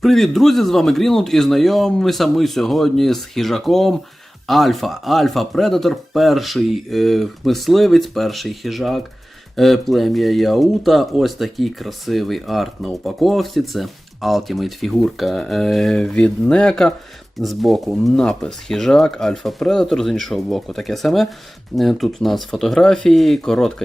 Привіт, друзі! З вами Грінлунд і знайомимося ми сьогодні з хижаком Альфа. Альфа Предатор, перший е, мисливець, перший хижак е, плем'я Яута. Ось такий красивий арт на упаковці. Це Ultimate фігурка е, від Нека. Збоку напис хижак, Альфа Предатор, з іншого боку таке саме. Е, Тут у нас фотографії, коротка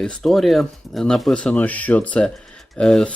історія. Написано, що це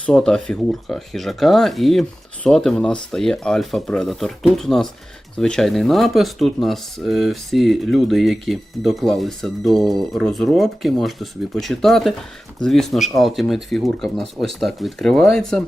сота фігурка хижака, і сотим в нас стає Альфа Предатор. Тут у нас звичайний напис, тут у нас е, всі люди, які доклалися до розробки, можете собі почитати. Звісно ж, Ultimate фігурка в нас ось так відкривається.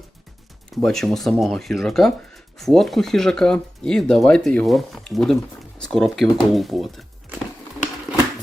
Бачимо самого хижака, фотку хижака, і давайте його будемо з коробки виколупувати.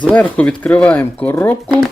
Зверху відкриваємо коробку,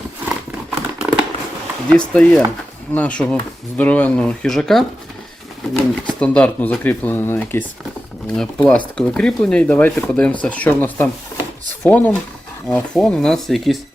дістаємо нашого здоровенного хижака. Він стандартно закріплений на якесь е, пластикове кріплення. І давайте подивимося, що в нас там з фоном. А фон у нас якісь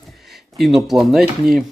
інопланетні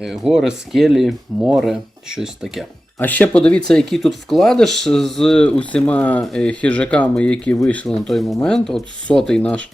е, гори, скелі, море, щось таке. А ще подивіться, який тут вкладиш з усіма е, хижаками, які вийшли на той момент. От сотий наш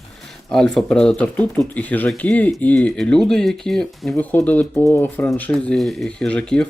Альфа Predator тут, тут і хижаки, і люди, які виходили по франшизі хижаків.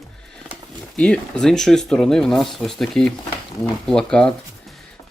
І з іншої сторони в нас ось такий плакат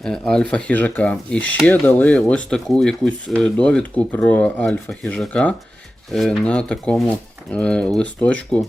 е, Альфа хижака. І ще дали ось таку якусь е, довідку про Альфа хижака е, на такому листочку.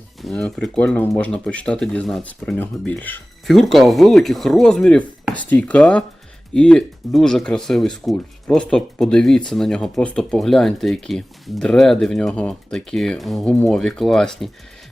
Прикольному можна почитати, дізнатися про нього більше. Фігурка великих розмірів, стійка і дуже красивий скульпт. Просто подивіться на нього, просто погляньте, які дреди в нього такі гумові, класні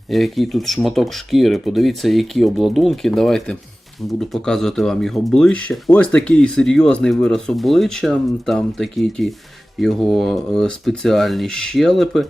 який тут шматок шкіри. Подивіться, які обладунки. Давайте буду показувати вам його ближче. Ось такий серйозний вираз обличчя, там такі ті його е, спеціальні щелепи.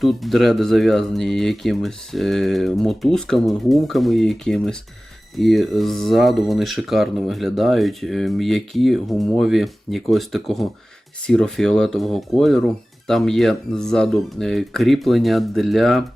Тут дреди зав'язані якимись е, мотузками, гумками якимись. І ззаду вони шикарно виглядають, е, м'які, гумові, якогось такого сіро-фіолетового кольору. Там є ззаду кріплення для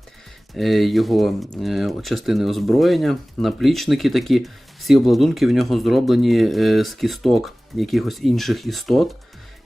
його е, частини озброєння, наплічники такі. Всі обладунки в нього зроблені е, з кісток якихось інших істот,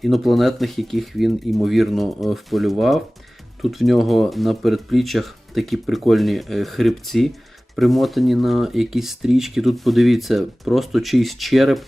інопланетних, яких він ймовірно е, вполював. Тут в нього на передпліччях такі прикольні е, хребці, примотані на якісь стрічки. Тут подивіться, просто чийсь череп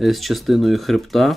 е, з частиною хребта.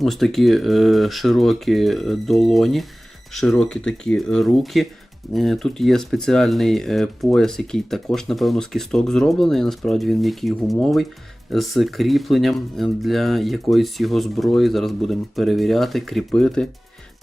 Ось такі е, широкі е, долоні, широкі такі е, руки. Е, Тут є спеціальний е, пояс, який також, напевно, з кісток зроблений. Насправді він м'який гумовий з кріпленням для якоїсь його зброї. Зараз будемо перевіряти, кріпити.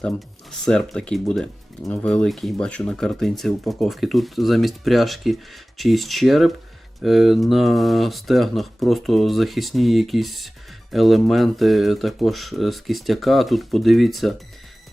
Там серп такий буде великий, бачу на картинці упаковки. Тут замість пряжки чийсь череп. Е, На стегнах просто захисні якісь елементи також з кістяка. Тут подивіться,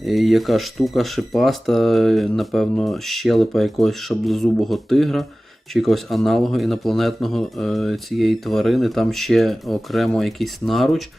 яка штука шипаста, напевно, щелепа якогось шаблезубого тигра чи якогось аналогу інопланетного е, цієї тварини. Там ще окремо якийсь наруч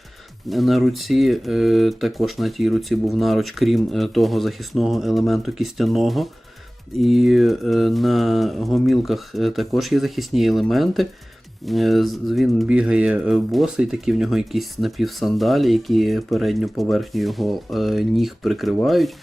на руці. е, Також на тій руці був наруч, крім е, того захисного елементу кістяного. І на гомілках також є захисні елементи. Е, Він бігає е, босий, такі в нього якісь напівсандалі, які передню поверхню його е, ніг прикривають.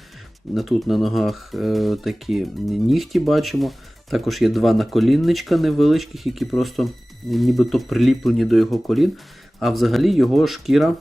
Тут на ногах такі нігті бачимо. Також є два наколінничка невеличких, які просто нібито приліплені до його колін. А взагалі його шкіра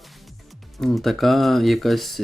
така якась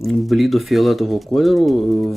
блідо-фіолетового кольору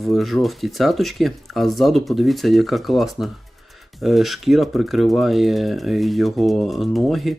в жовті цяточки. А ззаду подивіться, яка класна шкіра прикриває е, його ноги.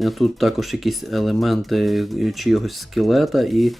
Е, Тут також якісь елементи е, чогось скелета і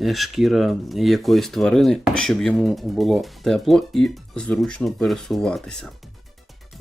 е, шкіра якоїсь тварини, щоб йому було тепло і зручно пересуватися.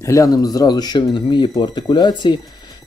Глянемо зразу, що він вміє по артикуляції.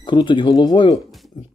Крутить головою,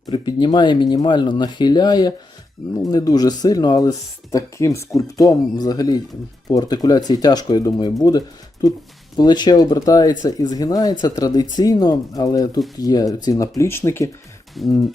припіднімає мінімально, нахиляє. Ну, не дуже сильно, але з таким скульптом взагалі по артикуляції тяжко, я думаю, буде. Тут плече обертається і згинається традиційно, але тут є ці наплічники.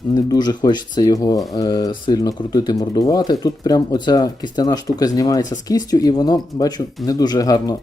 Не дуже хочеться його е, сильно крутити, мордувати. Тут прям оця кістяна штука знімається з кістю, і воно, бачу, не дуже гарно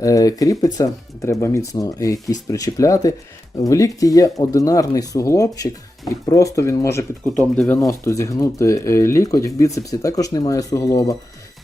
е, кріпиться, треба міцно е, кість причіпляти. В лікті є одинарний суглобчик, і просто він може під кутом 90 зігнути е, лікоть. В біцепсі також немає суглоба.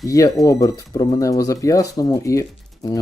Є оберт в променево-зап'ясному, і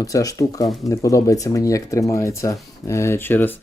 ця штука не подобається мені, як тримається е, через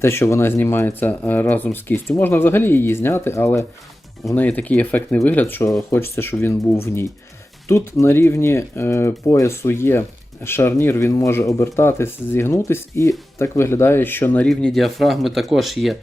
те, що вона знімається е, разом з кістю. Можна взагалі її зняти, але в неї такий ефектний вигляд, що хочеться, щоб він був в ній. Тут на рівні е, поясу є шарнір, він може обертатись, зігнутись, і так виглядає, що на рівні діафрагми також є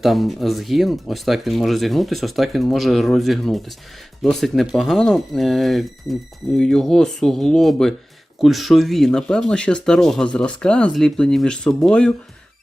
там згін. Ось так він може зігнутись, ось так він може розігнутись. Досить непогано. Його суглоби кульшові, напевно, ще старого зразка, зліплені між собою.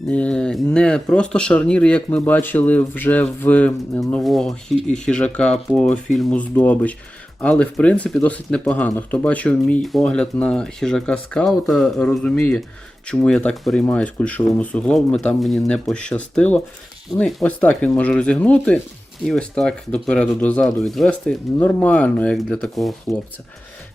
Е, Не просто шарніри, як ми бачили вже в нового хіжака по фільму Здобич. Але в принципі досить непогано. Хто бачив мій огляд на хіжака скаута, розуміє, чому я так переймаюсь кульшовими суглобами. Там мені не пощастило. Ну, ось так він може розігнути. І ось так допереду дозаду відвести. Нормально, як для такого хлопця.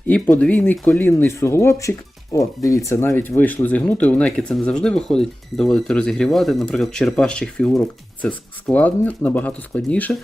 І подвійний колінний суглобчик. О, дивіться, навіть вийшло зігнути. У некі це не завжди виходить, доводиться розігрівати. Наприклад, в черепашчих фігурок це складно, набагато складніше.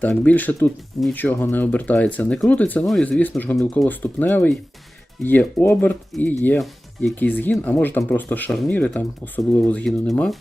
Так, більше тут нічого не обертається, не крутиться. Ну і, звісно ж, гомілково-ступневий. Є оберт і є якийсь згін, а може там просто шарніри, там особливо згіну нема.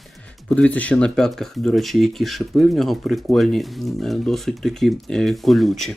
Подивіться ще на п'ятках, до речі, які шипи в нього прикольні, е, досить такі е, колючі.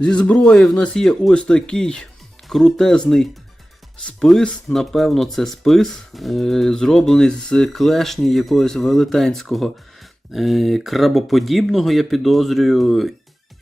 Зі зброї в нас є ось такий крутезний спис. Напевно, це спис, е, зроблений з клешні якогось велетенського е, крабоподібного, я підозрюю.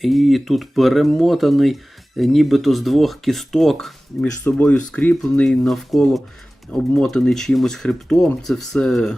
І тут перемотаний, нібито з двох кісток між собою скріплений навколо обмотаний чимось хребтом. Це все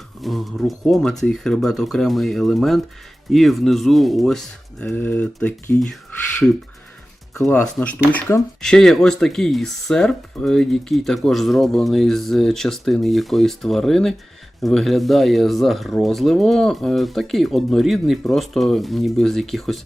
рухоме, цей хребет окремий елемент. І внизу ось е, такий шип. Класна штучка. Ще є ось такий серп, е, який також зроблений з частини якоїсь тварини. Виглядає загрозливо. Е, Такий однорідний, просто ніби з якихось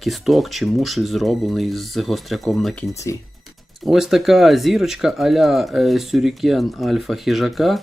кісток чи мушель зроблений з гостряком на кінці. Ось така зірочка а-ля е, Сюрікен Альфа хижака.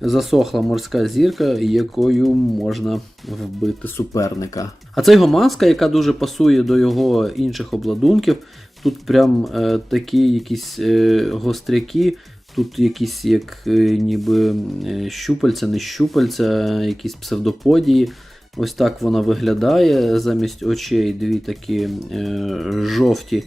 Засохла морська зірка, якою можна вбити суперника. А це його маска, яка дуже пасує до його інших обладунків. Тут прям е, такі якісь е, гостряки, тут якісь як е, ніби е, щупальця, не щупальця, якісь псевдоподії. Ось так вона виглядає. Замість очей дві такі е, жовті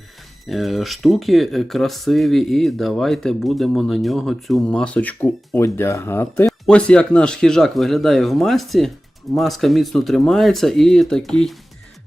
штуки е, красиві. І давайте будемо на нього цю масочку одягати. Ось як наш хижак виглядає в масці. Маска міцно тримається і такий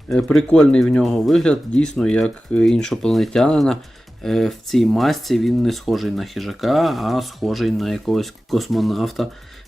е, прикольний в нього вигляд, дійсно, як е, іншопланетянина. Е, В цій масці він не схожий на хижака, а схожий на якогось космонавта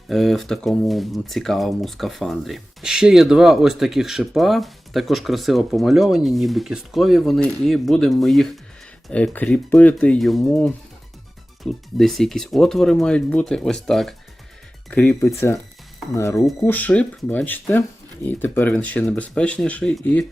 е, в такому цікавому скафандрі. Ще є два ось таких шипа, також красиво помальовані, ніби кісткові вони, і будемо ми їх е, кріпити йому. Тут десь якісь отвори мають бути. Ось так. Кріпиться на руку шип, бачите? І тепер він ще небезпечніший. І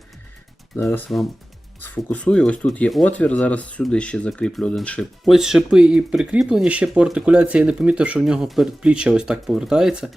зараз вам сфокусую. Ось тут є отвір, зараз сюди ще закріплю один шип. Ось шипи і прикріплені. Ще по артикуляції я не помітив, що в нього передпліччя ось так повертається.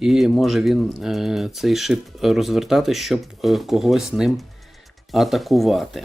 І може він е, цей шип розвертати, щоб е, когось ним атакувати.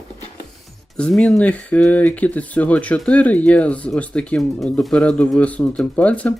Змінних е, кітиць всього 4 є з ось таким допереду висунутим пальцем.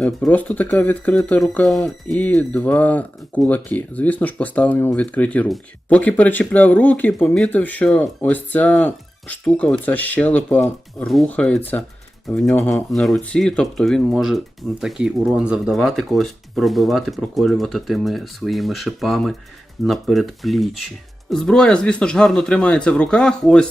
Е, Просто така відкрита рука і два кулаки. Звісно ж, поставимо йому відкриті руки. Поки перечіпляв руки, помітив, що ось ця штука, оця щелепа рухається в нього на руці, тобто він може такий урон завдавати, когось пробивати, проколювати тими своїми шипами на передпліччі. Зброя, звісно ж, гарно тримається в руках. Ось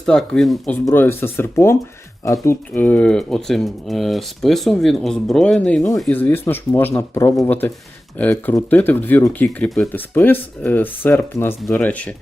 так він озброївся серпом. А тут е, оцим е, списом він озброєний. Ну і, звісно ж, можна пробувати е, крутити в дві руки кріпити спис. Е, серп у нас, до речі,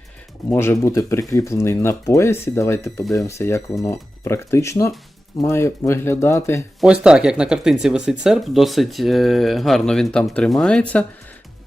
може бути прикріплений на поясі. Давайте подивимося, як воно практично має виглядати. Ось так, як на картинці висить серп, досить е, гарно він там тримається.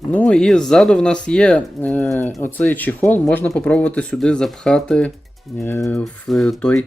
Ну і ззаду в нас є е, оцей чехол, можна попробувати сюди запхати е, в той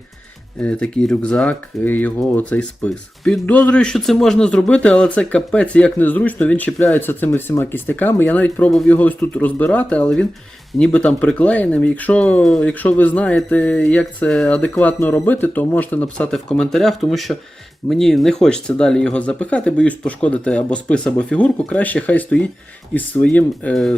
е, такий рюкзак, е, його оцей спис. Підозрюю, що це можна зробити, але це капець як незручно, він чіпляється цими всіма кістяками. Я навіть пробував його ось тут розбирати, але він ніби там приклеєним. Якщо, якщо ви знаєте, як це адекватно робити, то можете написати в коментарях, тому що мені не хочеться далі його запихати, боюсь пошкодити або спис, або фігурку. Краще хай стоїть із своїм е,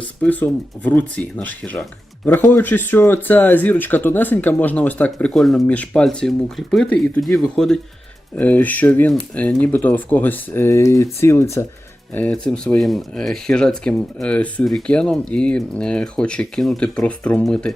списом в руці наш хижак. Враховуючи, що ця зірочка тонесенька, можна ось так прикольно між пальців йому кріпити, і тоді виходить, е, що він е, нібито в когось е, цілиться е, цим своїм е, хижацьким е, сюрікеном і е, хоче кинути, прострумити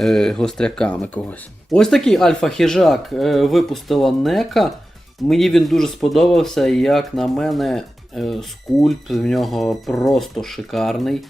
е, гостряками когось. Ось такий альфа-хижак е, випустила Нека. Мені він дуже сподобався, як на мене, е, скульпт в нього просто шикарний.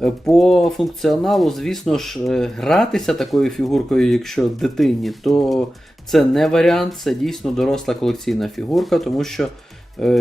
Е, По функціоналу, звісно ж, е, гратися такою фігуркою, якщо дитині, то це не варіант, це дійсно доросла колекційна фігурка, тому що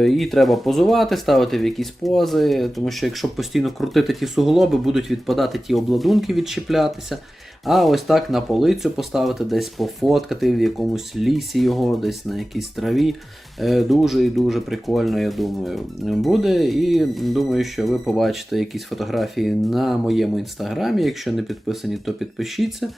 її треба позувати, ставити в якісь пози, тому що якщо постійно крутити ті суглоби, будуть відпадати ті обладунки, відчіплятися. А ось так на полицю поставити, десь пофоткати в якомусь лісі його, десь на якійсь траві. Е, Дуже і дуже прикольно, я думаю, буде. І думаю, що ви побачите якісь фотографії на моєму інстаграмі. Якщо не підписані, то підпишіться.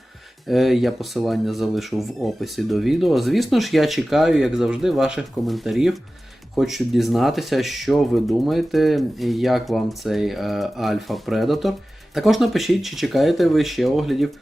Е, Я посилання залишу в описі до відео. Звісно ж, я чекаю, як завжди, ваших коментарів. Хочу дізнатися, що ви думаєте, як вам цей е, Альфа Predator. Також напишіть, чи чекаєте ви ще оглядів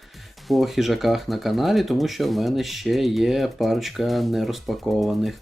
по хижаках на каналі, тому що в мене ще є парочка нерозпакованих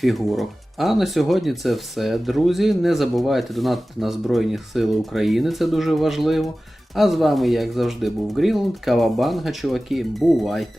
фігурок. А на сьогодні це все, друзі. Не забувайте донатити на Збройні Сили України, це дуже важливо. А з вами, як завжди, був Грінланд, Кавабанга, чуваки, бувайте!